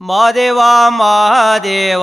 ಮಾದೇವ ಮಾದೇವ.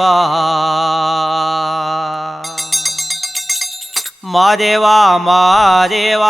ಮಾದೇವ ಮಾದೇವ.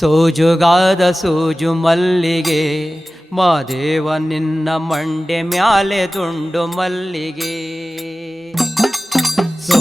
ಸೋಜುಗಾದ ಸೂಜು ಮಲ್ಲಿಗೆ ಮಾದೇವ ನಿನ್ನ ಮಂಡೆ ಮ್ಯಾಲೆ ದುಂಡು ಮಲ್ಲಿಗೆ.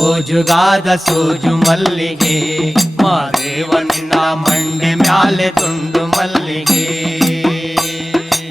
ಸೋಜುಗಾದ ಸೋಜು ಮಲ್ಲಿಗೆ ಮಾದೇವ ನಿನ್ನ ಮಂಡೆ ಮ್ಯಾಲೆ ತುಂಡು ಮಲ್ಲಿಗೆ.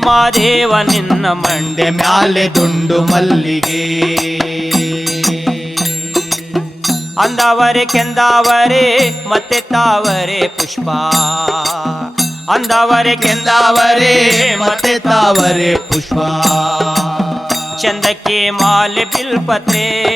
ಮಾದೇವ ನಿನ್ನ ಮಂಡೆ ಮ್ಯಾಲೆ ದುಂಡು ಮಲ್ಲಿಗೆ. ಅಂದವರೆ ಕೆಂದಾವರೆ ಮತ್ತೆ ತಾವರೆ ಪುಷ್ಪ. ಅಂದವರೆ ಕೆಂದಾವರೆ ಮತ್ತೆ ತಾವರೆ ಪುಷ್ಪ. ಚಂದಕ್ಕೆ ಮಾಲೆ ಬಿಲ್ಪತ್ರೆ.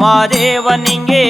ಮಾದೇವ ನಿಂಗೆ.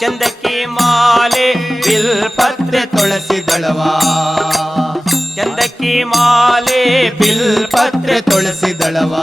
ಚಂದಕ್ಕೆ ಮಾಲೆ ಬಿಲ್ಪತ್ರೆ ತುಳಸಿ ದಳವ ಚಂದಕ್ಕೆ ಮಾಲೆ ಬಿಲ್ಪತ್ರೆ ತುಳಸಿ ದಳವ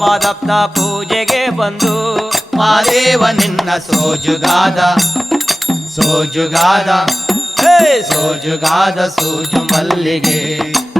ಮಾದಪ್ಪ ಪೂಜೆಗೆ ಬಂದು ಮಾದೇವ ನಿನ್ನ ಸೋಜುಗಾದ ಸೋಜುಗಾದ ಸೋಜುಗಾದ ಸೋಜು ಮಲ್ಲಿಗೆ.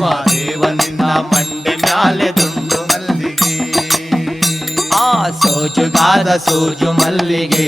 ಮಾದೇವ ನಿನ್ನ ಮಂಡೆ ಮ್ಯಾಲೆ ಸೋಜುಗಾದ ಸೋಜು ಮಲ್ಲಿಗೆ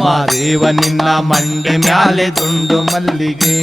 ಮಾದೇವ ನಿನ್ನ ಮಂಡೆ ಮ್ಯಾಲೆ ದುಂಡು ಮಲ್ಲಿಗೆ.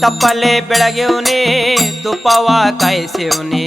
ತಪ್ಪಲೆ ಬೆಳಗ್ಯವನೇ ತುಪ್ಪವ ಕಾಯಿಸಿವನೇ.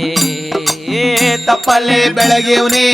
ತಪ್ಪಲೆ ಬೆಳಗ್ಯವನೇ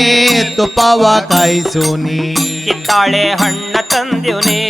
ತುಪ್ಪವ ಕಾಯಿಸೋನಿ ಕಿತ್ತಾಳೆ ಹಣ್ಣ ತಂದಿವನೇ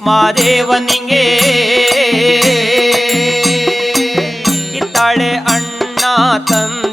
ಮಾದೇವನಿಗೆ ಕಿತ್ತಾಳೆ ಅಣ್ಣ ತಂದಿವ್ನೆ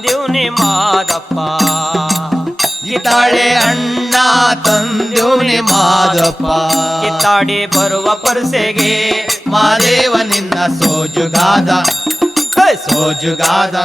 ಮಾದಪ್ಪ. ಕಿತ್ತಾಳೆ ಅಣ್ಣ ತಂದೋನೆ ಮಾದಪ್ಪ. ಕಿತ್ತಾಡಿ ಬರುವ ಪರಸೆಗೆ ಮಾದೇವ ನಿನ್ನ ಸೋಜುಗಾದ. ಸೋಜುಗಾದ.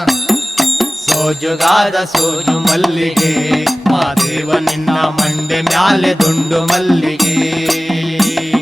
ಸೋಜುಗಾದ ಸೋಜು ಮಲ್ಲಿಗೆ. ಮಾದೇವ ನಿನ್ನ ಮಂಡೆ ಮ್ಯಾಲೆ ದುಂಡು ಮಲ್ಲಿಗೆ.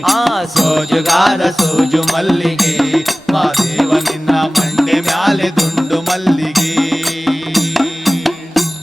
ಆ ಸೋಜುಗಾದ ಸೋಜು ಮಲ್ಲಿಗೆ. ಮಾದೇವ ನಿನ್ನ ಮಂಡೆ ಮ್ಯಾಲೆ ದುಂಡು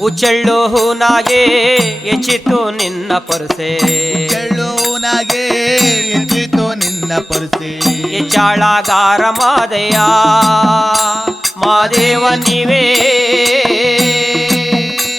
ಉಚ್ಚೆಳ್ಳು ಹೂನಾಗೆ ಹೆಚ್ಚಿತು ನಿನ್ನ ಪರಸೆ. ಹೂನಾಗೆ ಎಚ್ಚಿತು ನಿನ್ನ ಪರಸೆ. ಹೆಚ್ಚಾಳಗಾರ ಮಾದಯ್ಯ ಮಾದೇವ ನೀವೇ.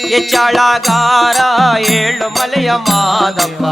ಹೆಚ್ಚಾಳಗಾರ ಏಳು ಮಲೆಯ ಮಾದಪ್ಪ.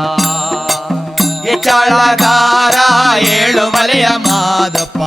ಹೆಚ್ಚಾಳಗಾರ ಏಳು ಮಲೆಯ ಮಾದಪ್ಪ.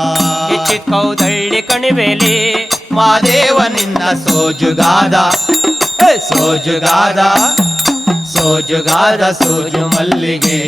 ಕೌದಳ್ಳಿ ಕಣಿವೆಲಿ ಮಾದೇವ ನಿನ್ನ ಸೋಜುಗಾದ ಸೋಜುಗಾದ ಸೋಜುಗಾದ ಸೋಜು ಮಲ್ಲಿಗೆ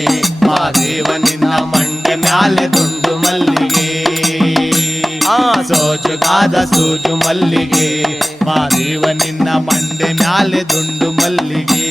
ಮಾದೇವ ನಿನ್ನ ಮಂಡೆ ಮ್ಯಾಲೆ ದುಂಡು ಮಲ್ಲಿಗೆ. ಆ ಸೋಜುಗಾದ ಸೋಜು ಮಲ್ಲಿಗೆ ಮಾದೇವ ನಿನ್ನ ಮಂಡೆ ಮ್ಯಾಲೆ ದುಂಡು ಮಲ್ಲಿಗೆ.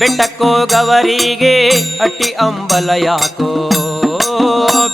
ಬೆಟ್ಟಕ್ಕೋಗವರಿಗೆ ಅಟ್ಟಿ ಅಂಬಲ ಯಾಕೋ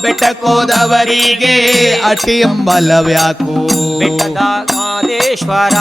ಬೆಟ್ಟಕೋದವರಿಗೆ ಅಟಿ ಅಂಬಲವ್ಯಾಕು. ಬೆಟ್ಟದ ಮಾದೇಶ್ವರ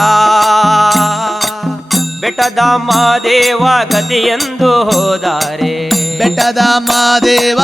ಬೆಟ್ಟದ ಮಾದೇವ ಗತಿಯೆಂದು ಹೋದಾರೆ. ಬೆಟ್ಟದ ಮಾದೇವ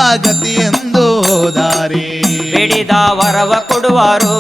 ಎಂದು ಹೋದಾರೆ. ಬಿಡಿದ ವರವ ಕೊಡುವರು.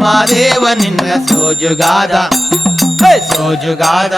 ಮಾದೇವ ನಿನ್ನ ಸೋಜುಗಾದ ಸೋಜುಗಾದ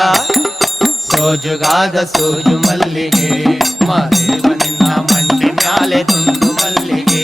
ಸೋಜುಗಾದ ಸೋಜು ಮಲ್ಲಿಗೆ. ಮಾದೇವ ನಿನ್ನ ಮಂಡಿ ಮ್ಯಾಲೆ ತುಂಡು ಮಲ್ಲಿಗೆ.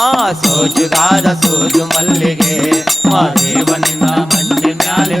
ಆ ಸೋಜುಗಾದ ಸೋಜು ಮಲ್ಲಿಗೆ.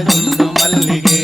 ತುಂಡು ಮಲ್ಲಿಗೆ.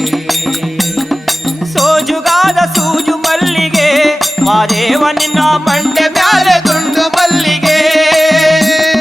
ಸೋಜುಗಾದ ಸೂಜು ಮಲ್ಲಿಗೆ. ಮಂಡೆ ಮ್ಯಾಲೆ ತುಂಡು ಮಲ್ಲಿಗೆ.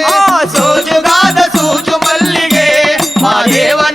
ಆ ಸೋಜುಗಾದ ಸೂಜು ಮಲ್ಲಿಗೆ.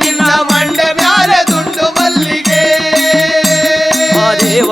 ನಿನ್ನ ಮಂಡೆ ಮ್ಯಾಲೆ ತುಂಡು ಮಲ್ಲಿಗೆ.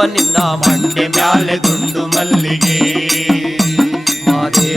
ನಿನ್ನ ಮಂಡೆ ಮ್ಯಾಲೆ ದುಂಡು ಮಲ್ಲಿಗೆ.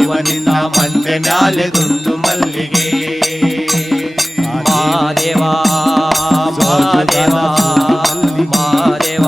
ಮಾದೇವ ನಿನ್ನ ಮಂಡೆ ಮ್ಯಾಲೆ ದುಂಡು ಮಲ್ಲಿಗೆ ಮಾದೇವ ಮಾದೇವ ಮಾದೇವ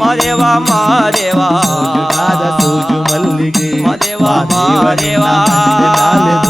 ಮಾದೇವ ಮಾದೇವ ಸೋಜುಗಾದ ಸೂಜು ಮಲ್ಲಿಗೆ ಮಾದೇವ ಮಾದೇವ ನಿನ್ನ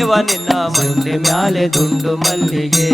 ಮಾದೇವ ನಿನ್ನ ಮಂಡೆ ಮ್ಯಾಲೆ ದುಂಡು ಮಲ್ಲಿಗೆ.